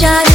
sunshine